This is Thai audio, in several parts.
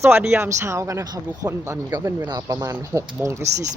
สวัสดียามเช้ากันนะครับทุกคนตอนนี้ก็เป็นเวลาประมาณ6โมง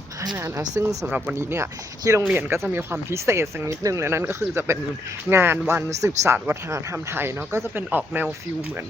45นะซึ่งสำหรับวันนี้เนี่ยที่โรงเรียนก็จะมีความพิเศษสักนิดนึงและนั่นก็คือจะเป็นงานวันสืบสานวัฒนธรรมไทยเนาะก็จะเป็นออกแนวฟิลเหมือน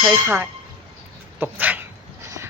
คล้ายๆตกใจ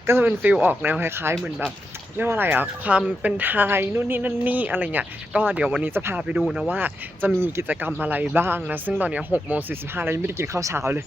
ก็จะเป็นฟิลออกแนวคล้ายๆเหมือนแบบ เรียกว่าอะไรอะความเป็นไทยนู่นนี่นั่นนี่อะไรเงี้ยก็เดี๋ยววันนี้จะพาไปดูนะว่า จะมีกิจกรรมอะไรบ้างนะซึ่งตอนนี้6โมง45แล้วยังไม่ได้กินข้าวเช้าเลย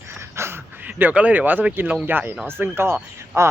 เดี๋ยวก็เลยเดี๋ยวว่าจะไปกินโรงใหญ่เนาะซึ่งก็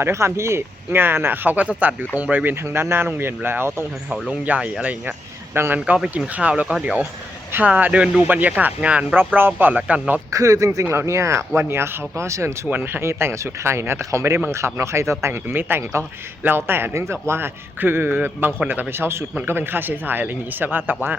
ด้วยความที่งานอะเขาก็จะจัดอยู่ตรงบริเวณทางด้านหน้าโรงเรียนแล้ว ตรงแถวๆโรงใหญ่อะไรอย่างเงี้ยดังนั้นก็ไปกินข้าวแล้วก็เดี๋ยว พาเดินดูบรรยากาศงานรอบๆก่อนละกันเนาะคือจริง ๆ แล้วเนี่ยวันนี้เขาก็เชิญชวนให้แต่งชุดไทยนะแต่เขาไม่ได้บังคับเนาะใครจะแต่งหรือไม่แต่งก็แล้วแต่เนื่องจากว่าคือบางคนอาจจะไปเช่าชุดมันก็เป็นค่าใช้จ่ายอะไรอย่างงี้ใช่ป่ะแต่ว่า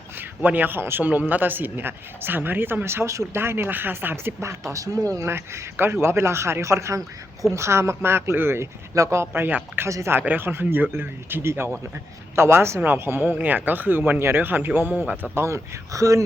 วันนี้ของชมรมนาฏศิลป์เนี่ยสามารถที่จะมาเช่าชุดได้ในราคา 30 บาทต่อชั่วโมงนะก็ถือว่าเป็นราคาที่ค่อนข้างคุ้มค่ามาก ๆเลย แล้วก็ประหยัดค่าใช้จ่ายไปได้ค่อนข้างเยอะเลยทีเดียวนะ แต่ว่าสำหรับของโมกเนี่ยก็คือวันนี้ด้วยความที่ว่าโมกอาจจะต้องขึ้น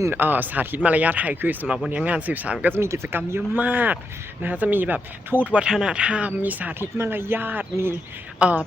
สาธิตมารยาทไทยคือสำหรับวันนี้งานสืบสานก็จะมีกิจกรรมเยอะมากนะคะจะมีแบบทูตวัฒนธรรม มีสาธิตมารยาทมี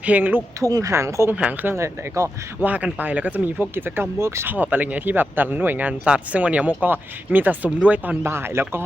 เพลงลูกทุ่งหางโค้งหางเครื่องอะไรก็ว่ากันไปแล้วก็จะมีพวกกิจกรรมเวิร์กช็อปอะไรเงี้ยที่แบบแต่ละหน่วยงานจัด ซึ่งวันนี้โมกก็มีจัดซุ้มด้วยตอนบ่าย แล้วก็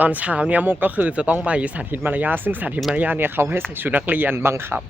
ตอนเช้าเนี่ยโมกก็คือจะต้องไปสาธิตมารยาทซึ่งสาธิตมารยาทเนี่ยเขาให้ใส่ชุดนักเรียนบังคับ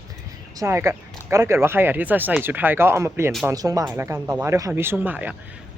ใช่ก็ก็ถ้าเกิดว่าใครอยากที่จะใส่ชุดไทยก็เอามาเปลี่ยนตอนช่วงบ่ายแล้วกัน แต่ว่าด้วยความที่ช่วงบ่ายอะ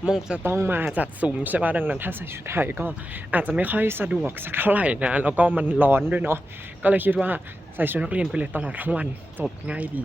มกจะต้องมาจัดซุ้มใช่ป่ะดังนั้น ถ้าใส่ชุดไทยก็อาจจะไม่ค่อยสะดวกสักเท่าไหร่นะ แล้วก็มันร้อนด้วยเนาะก็เลยคิดว่าใส่ชุดนักเรียนไปเลยตลอดทั้งวันจบง่ายดี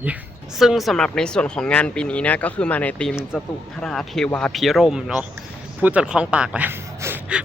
ซึ่งสำหรับในส่วนของงานปีนี้นะก็คือมาในธีมจตุธราเทวาพิรมเนาะพูดจนคล่องปากแล้ว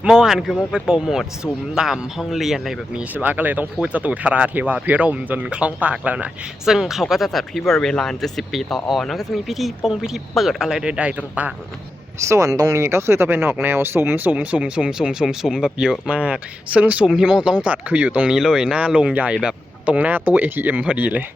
เมื่อวานคือโมกไปโปรโมทซุ้มตามห้องเรียนอะไรแบบนี้ใช่ปะก็เลยต้องพูดจตุธราเทวาพิรมจนคล่องปากแล้วนะ ซึ่งเขาก็จะจัดที่บริเวณลาน 70 ปีต่ออเนาะก็จะมีพิธีปงพิธีเปิดอะไรใด ๆ ต่างๆส่วนตรงนี้ก็คือจะเป็นออกแนวซุ้มซุ้มซุ้มซุ้มซุ้มซุ้มซุ้มแบบเยอะมาก ซึ่งซุ้มที่โมต้องจัดคืออยู่ตรงนี้เลยหน้าโรงใหญ่แบบตรงหน้าตู้ ATM พอดีเลย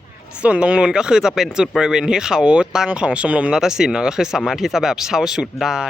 ส่วนตรงนู้นก็คือจะเป็นจุดบริเวณที่เขาตั้งของชมรมนาฏศิลป์เนาะก็คือสามารถที่จะแบบเช่าชุดได้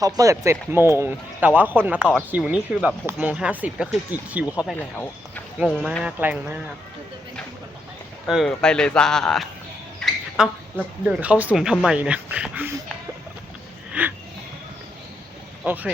เขาเปิด7โมง แต่ว่าคนมาต่อคิวนี่คือแบบ6โมง50ก็คือกี่คิวเข้าไปแล้ว งงมากแรงมาก เออ ไปเลยจ้า เอ้า แล้วเดินเข้าซุ้มทำไมเนี่ย โอเค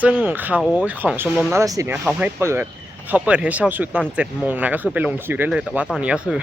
ซึ่งเขาของชมรมนาฏศิลป์เนี่ยเขาให้เปิดเขาเปิดให้เช่าชุดตอน7จ็ดโมงนะ ก็คือไปลงคิวได้เลย แต่ว่าตอนนี้ก็คือ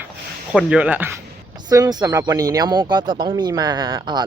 คนเยอะละ ซึ่งสำหรับวันนี้เนี่ยโมก็จะต้องมีมา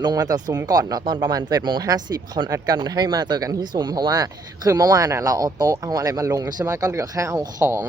ลงมาจากซุ้มก่อนเนาะตอนประมาณ7จ็ดโมงห้าสิบเขานัดกันให้มาเจอกันที่ซุ้มเพราะว่าคือเมื่อวานอะเราเอาโต๊ะเอาอะไรมาลงใช่ไหมก็เหลือแค่เอาของ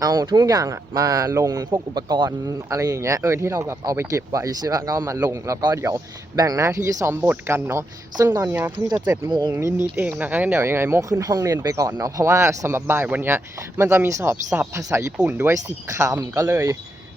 เอาทุกอย่างอะมาลงพวกอุปกรณ์อะไรอย่างเงี้ยเออที่เราแบบเอาไปเก็บไว้ใช่ปะก็มาลงแล้วก็เดี๋ยวแบ่งหน้าที่ซ้อมบทกันเนาะซึ่งตอนนี้เพิ่งจะ7จ็ดโมงนิดๆเองนะเดี๋ยวยังไงโมขึ้นห้องเรียนไปก่อนเนาะเพราะว่าสำหรับบ่ายวันนี้มันจะมีสอบศัพท์ภาษาญี่ปุ่นด้วย10คำก็เลย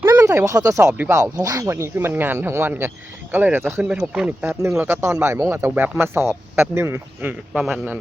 ไม่มั่นใจว่าเขาจะสอบหรือเปล่า เพราะว่าวันนี้คือมันงานทั้งวันไง ก็เลยเดี๋ยวจะขึ้นไปทบทวนอีกแป๊บนึง แล้วก็ตอนบ่ายโมงอาจจะแวบมาสอบแป๊บนึง อืม ประมาณนั้น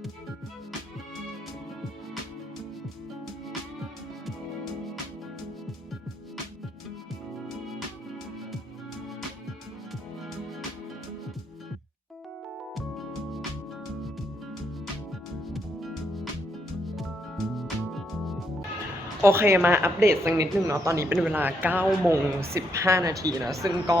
โอเคมาอัปเดตสักนิดนึงเนาะตอนนี้เป็นเวลา9โมง15 นาทีนะ ซึ่งก็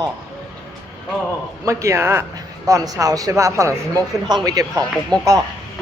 ก็เมื่อกี้ตอนเช้าใช่ป่ะพอหลังจากโมขึ้นห้องไปเก็บของปุ๊บโมก็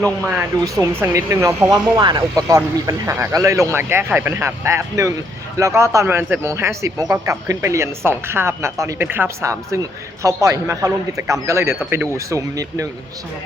ลงมาดูซุ้มสักนิดนึงเนาะเพราะว่าเมื่อวานอุปกรณ์มีปัญหาก็เลยลงมาแก้ไขปัญหาแป๊บหนึ่งแล้วก็ตอนประมาณ7โมง50โมก็กลับขึ้นไปเรียน2คาบนะตอนนี้เป็นคาบ3ซึ่งเขาปล่อยให้มาเข้าร่วมกิจกรรมก็เลยเดี๋ยวจะไปดูซุ้มนิดนึงใช่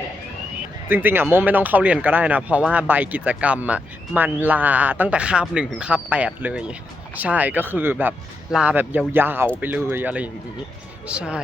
จริงๆอะโมไม่ต้องเข้าเรียนก็ได้นะ เพราะว่าใบกิจกรรมอะมันลาตั้งแต่คาบหนึ่งถึงคาบแปดเลย ใช่ก็คือแบบลาแบบยาวๆไปเลยอะไรอย่างนี้ ใช่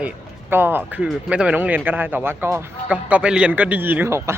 ก็คือไม่จำเป็นต้องเรียนก็ได้แต่ว่าก็ก็ก็ไปเรียนก็ดีนึกออกปะ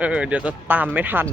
เออเดี๋ยวจะตามไม่ทัน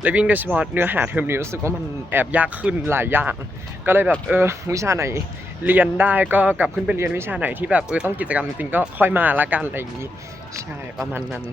และวิ่งโดยเฉพาะเนื้อหาเทอมนี้รู้สึกว่ามันแอบยากขึ้นหลายอย่าง ก็เลยแบบเออวิชาไหนเรียนได้ก็กลับขึ้นไปเรียนวิชาไหนที่แบบเออต้องกิจกรรมจริงๆก็ค่อยมาละกันอะไรอย่างนี้ ใช่ประมาณนั้น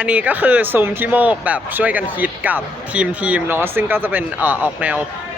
อันนี้ก็คือซุ้มที่โมกแบบช่วยกันคิดกับทีมทีมเนาะซึ่งก็จะเป็นเอ่อออกแนว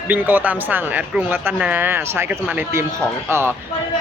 บิงโกตามสั่งแอดกรุงรัตนาใช่ก็จะมาในธีมของเอ่อ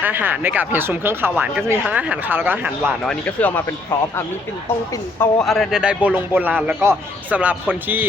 อาหารในกับเห็นซุ้มเครื่องคาวหวานก็จะมีทั้งอาหารคาวแล้วก็อาหารหวานเนาะอันนี้ก็คือเอามาเป็นพร็อพอะมีปิ่นตงปิ่นโตอะไรใดๆโบลงโบราณแล้วก็สำหรับคนที่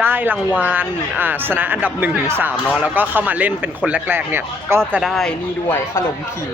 ได้รางวัลอ่าชนะอันดับ1นถึงสเนาะแล้วก็เข้ามาเล่นเป็นคนแรกๆเนี่ยก็จะได้นี่ด้วยขนมผิง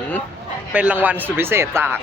เป็นรางวัลสุดพิเศษจาก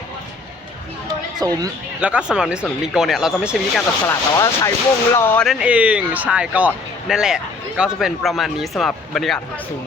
ซุ้มแล้วก็สำหรับในส่วนของบิงโกเนี่ยเราจะไม่ใช้วิธีการจับสลากแต่ว่าใช้วงล้อนั่นเองใช่ก็นั่นแหละ ก็จะเป็นประมาณนี้สำหรับบรรยากาศของซุ้ม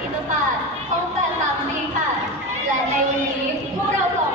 วิทยาศาสตร์คณิตศาสตร์ห้องแปดสามสี่ค่ะ และในวันนี้พวกเราสอง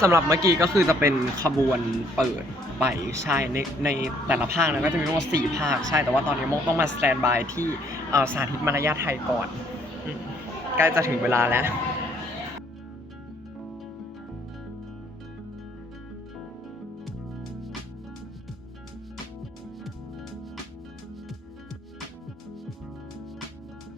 สำหรับเมื่อกี้ก็คือจะเป็นขบวนเปิดไปใช่ในในแต่ละภาคนะก็จะมีทั้งหมดสี่ภาคใช่แต่ว่าตอนนี้โมกต้องมาสแตนบายที่สาธิตมารยาทไทยก่อนใกล้จะถึงเวลาแล้ว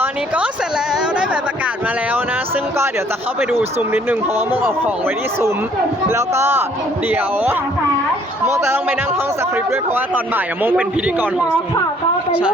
ตอนนี้ก็เสร็จแล้วได้ใบประกาศมาแล้วนะ ซึ่งก็เดี๋ยวจะเข้าไปดูซุ้มนิดนึงเพราะว่าโมงเอาของไว้ที่ซุ้ม แล้วก็เดี๋ยวโมงจะต้องไปนั่งท่องสคริปต์ด้วยเพราะว่าตอนบ่ายอะโมงเป็นพิธีกรของซุ้มใช่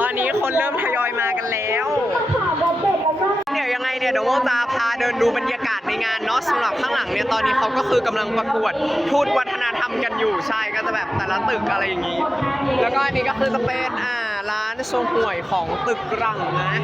ตอนนี้คนเริ่มทยอยมากันแล้ว เดี๋ยวยังไงเนี่ยเดี๋ยวโมจะพาเดินดูบรรยากาศในงานเนาะสำหรับข้างหลังเนี่ยตอนนี้เขาก็คือกำลังประกวดทูตวัฒนธรรมกันอยู่ใช่ก็จะแบบแต่ละตึกอะไรอย่างนี้ แล้วก็อันนี้ก็คือจะเป็นอ่าร้านทรงห่วยของตึกรังนะ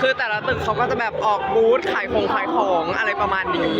คือแต่ละตึกเขาก็จะแบบออกบูธขายของขายของอะไรประมาณนี้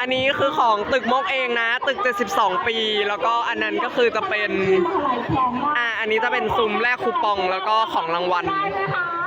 อันนี้คือของตึกมกเองนะ ตึก 72 ปี แล้วก็อันนั้นก็คือจะเป็น อ่า อันนี้จะเป็นซุ้มแลกคูปองแล้วก็ของรางวัล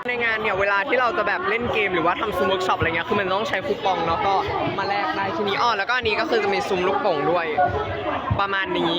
ในงานเนี่ยเวลาที่เราจะแบบเล่นเกมหรือว่าทำซูมเวิร์กช็อปอะไรเงี้ยคือมันต้องใช้คูปองแล้วก็มาแลกได้ที่นี้อ้อแล้วก็อันนี้ก็คือจะมีซูมลูกโป่งด้วย ประมาณนี้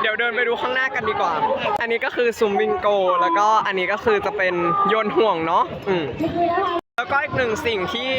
เดี๋ยวเดินไปดูข้างหน้ากันดีกว่า อันนี้ก็คือซูมวิงโก แล้วก็อันนี้ก็คือจะเป็นโยนห่วงเนาะอืมแล้วก็อีกหนึ่งสิ่งที่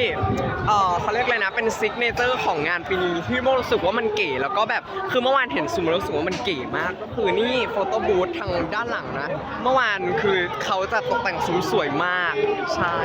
เออ เขาเรียกอะไรนะ เป็นซิกเนเจอร์ของงานปีนี้ที่โมรู้สึกว่ามันเก๋ แล้วก็แบบ คือเมื่อวานเห็นซูมแล้วรู้สึกว่ามันเก๋มาก ก็คือนี่โฟโต้บูธทางด้านหลังนะ เมื่อวานคือเขาจะตกแต่งซุ้มสวยมาก ใช่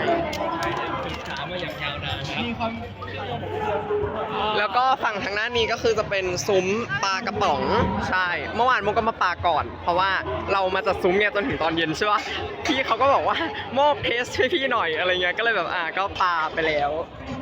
แล้วก็ฝั่งทางหน้านี้ก็คือจะเป็นซุ้มปลากระป๋อง ใช่ เมื่อวานโมก็มาปลาก่อน เพราะว่าเรามาจัดซุ้มเนี่ยจนถึงตอนเย็นใช่ปะพี่เขาก็บอกว่าโมเทสให้พี่หน่อยอะไรเงี้ย ก็เลยแบบอ่าก็ปลาไปแล้ว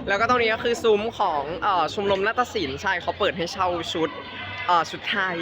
แล้วก็ตรงนี้ก็คือซุ้มของอชมรมนาฏศิลป์ใช่เขาเปิดให้เช่าชุดชุดไทย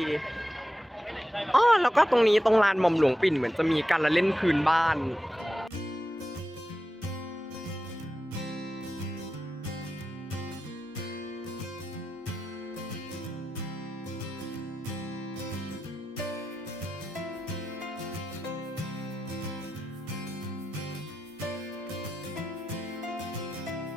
อ๋อแล้วก็ตรงนี้ตรงลานหม่อมหลวงปิ่นเหมือนจะมีการละเล่นพื้นบ้าน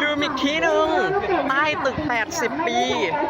ลืมอีกที่หนึ่งใต้ตึก 80 ปี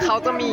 เขาจะมี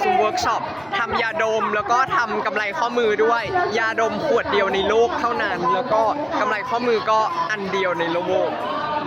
ซูมเวิร์กช็อปทำยาดมแล้วก็ทำกำไรข้อมือด้วย ยาดมขวดเดียวในโลกเท่านั้น แล้วก็กำไรข้อมือก็อันเดียวในโลก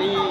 นี่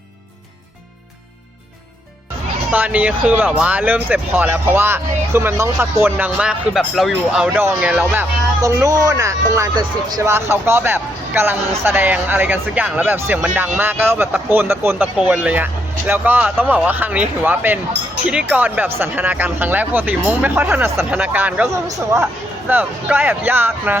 ตอนนี้คือแบบว่าเริ่มเจ็บคอแล้วเพราะว่าคือมันต้องตะโกนดังมากคือแบบเราอยู่เอาดองไงแล้วแบบตรงนู่นน่ะตรงลานเจ็ดสิบใช่ป่ะเขาก็แบบกำลังแสดงอะไรกันสักอย่างแล้วแบบเสียงมันดังมากก็แบบตะโกนตะโกนตะโกนอะไรเงี้ยแล้วก็ต้องบอกว่าครั้งนี้ถือว่าเป็นพิธีกรแบบสันทนาการครั้งแรกปกติมุ้งไม่ค่อยถนัดสันทนาการก็รู้สึกว่าแบบก็แอบยากนะ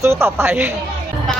สู้ต่อไป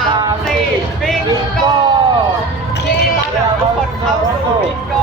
สามสี่บิงโกับทุกคนเข้าสู่บิงโก้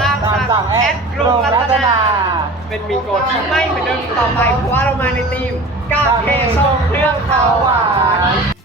ตามสั่งแอดกรุงรัตนา เป็นมีโกที่ไม่เหมือนเดิมต่อไปเพราะว่าเรามาในทีมกาเพชงเครื่องข้าวหวาน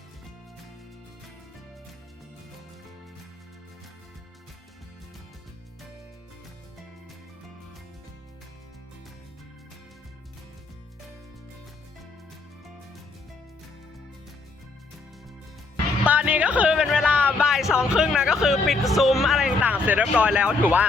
ซุ้มอะไรต่างๆเสร็จเรียบร้อยแล้วถือว่า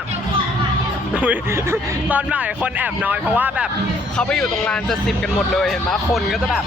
ตอนบ่ายคนแอบน้อยเพราะว่าแบบเขาไปอยู่ตรงลานจะสิบกันหมดเลยเห็นไหมคนก็จะแบบ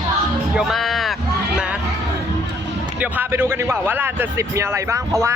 เยอะมากนะ เดี๋ยวพาไปดูกันดีกว่าว่าลานจะสิบมีอะไรบ้างเพราะว่า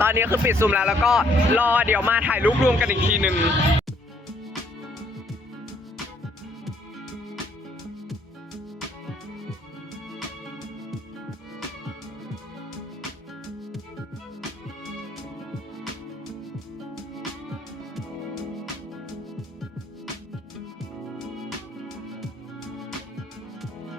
ตอนนี้คือปิดซุ้มแล้วแล้วก็รอเดี๋ยวมาถ่ายรูปรวมกันอีกทีหนึ่ง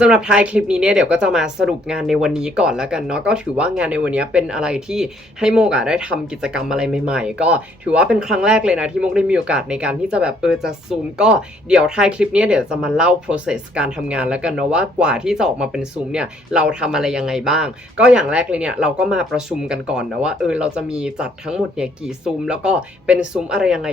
สำหรับท้ายคลิปนี้เนี่ยเดี๋ยวก็จะมาสรุปงานในวันนี้ก่อนแล้วกันเนาะก็ถือว่างานในวันนี้เป็นอะไรที่ให้โมกอะได้ทำกิจกรรมอะไรใหม่ๆ ก็ถือว่าเป็นครั้งแรกเลยนะที่โมกได้มีโอกาสในการที่จะแบบเออจะซูมก็เดี๋ยวท้ายคลิปนี้เดี๋ยวจะมาเล่า process การทำงานแล้วกันเนาะว่ากว่าที่จะออกมาเป็นซูมเนี่ยเราทำอะไรยังไงบ้าง ก็อย่างแรกเลยเนี่ยเราก็มาประชุมกันก่อนนะว่าเออเราจะมีจัดทั้งหมดเนี่ยกี่ซูมแล้วก็เป็นซูมอะไรยังไง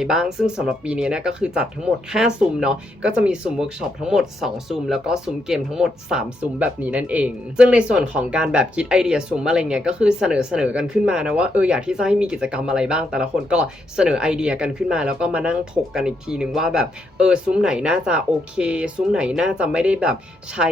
บ้าง ซึ่งสำหรับปีนี้เนี่ยก็คือจัดทั้งหมด 5 ซูมเนาะก็จะมีซูมเวิร์กช็อปทั้งหมด 2 ซูมแล้วก็ซูมเกมทั้งหมด3ซูมแบบนี้นั่นเอง ซึ่งในส่วนของการแบบคิดไอเดียซูมอะไรเงี้ยก็คือเสนอเสนอกันขึ้นมานะว่าเอออยากที่จะให้มีกิจกรรมอะไรบ้าง แต่ละคนก็เสนอไอเดียกันขึ้นมา แล้วก็มานั่งถกกันอีกทีนึงว่าแบบเออซุ้มไหนน่าจะโอเค ซุ้มไหนน่าจะไม่ได้แบบใช้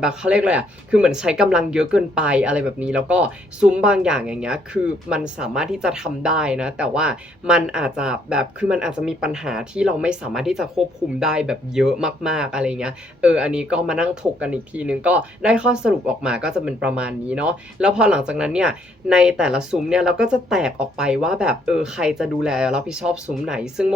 แบบเขาเรียกอะไรอะ คือเหมือนใช้กำลังเยอะเกินไปอะไรแบบนี้ แล้วก็ซุ้มบางอย่างอย่างเงี้ย คือมันสามารถที่จะทำได้นะ แต่ว่ามันอาจจะแบบ คือมันอาจจะมีปัญหาที่เราไม่สามารถที่จะควบคุมได้แบบเยอะมากๆอะไรเงี้ย เออ อันนี้ก็มานั่งถกกันอีกทีนึง ก็ได้ข้อสรุปออกมาก็จะเป็นประมาณนี้เนาะ แล้วพอหลังจากนั้นเนี่ย ในแต่ละซุ้มเนี่ยเราก็จะแตกออกไปว่าแบบ เออ ใครจะดูแลรับผิดชอบซุ้มไหน ซึ่งม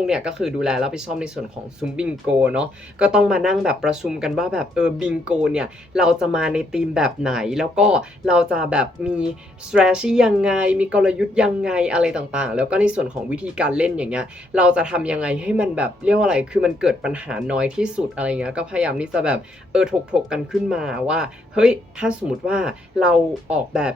งเนี่ยก็คือดูแลรับผิดชอบในส่วนของซุ้มบิงโกเนาะ ก็ต้องมานั่งแบบประชุมกันว่าแบบ เออ บิงโกเนี่ยเราจะมาในธีมแบบไหน แล้วก็เราจะแบบมี strategy ยังไง มีกลยุทธ์ยังไงอะไรต่างๆ แล้วก็ในส่วนของวิธีการเล่นอย่างเงี้ยเราจะทำยังไงให้มันแบบเรียกว่าอะไรคือมันเกิดปัญหาน้อยที่สุดอะไรเงี้ยก็พยายามที่จะแบบเออถกถกกันขึ้นมาว่าเฮ้ยถ้าสมมติว่าเราออกแบบ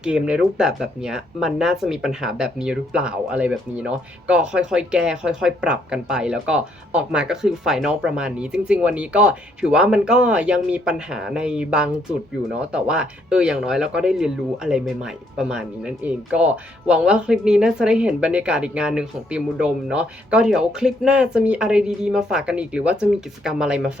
เกมในรูปแบบแบบเนี้ยมันน่าจะมีปัญหาแบบนี้หรือเปล่าอะไรแบบนี้เนาะก็ค่อยๆ แก้ ค่อยๆ ปรับกันไป แล้วก็ออกมาก็คือไฟนอลประมาณนี้ จริง ๆ วันนี้ก็ถือว่ามันก็ยังมีปัญหาในบางจุดอยู่เนาะแต่ว่าเอออย่างน้อยเราก็ได้เรียนรู้อะไรใหม่ ๆ ประมาณนี้นั่นเองก็หวังว่าคลิปนี้น่าจะได้เห็นบรรยากาศอีกงานหนึ่งของเตรียมอุดมเนาะก็เดี๋ยวคลิปหน้าจะมีอะไรดีๆมาฝากกันอีก หรือว่าจะมีกิจกรรมอะไรมาฝ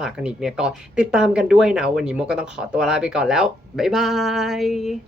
ากกันอีกเนี่ยก็ติดตามกันด้วยนะวันนี้โมก็ต้องขอตัวลาไปก่อนแล้วบ๊ายบาย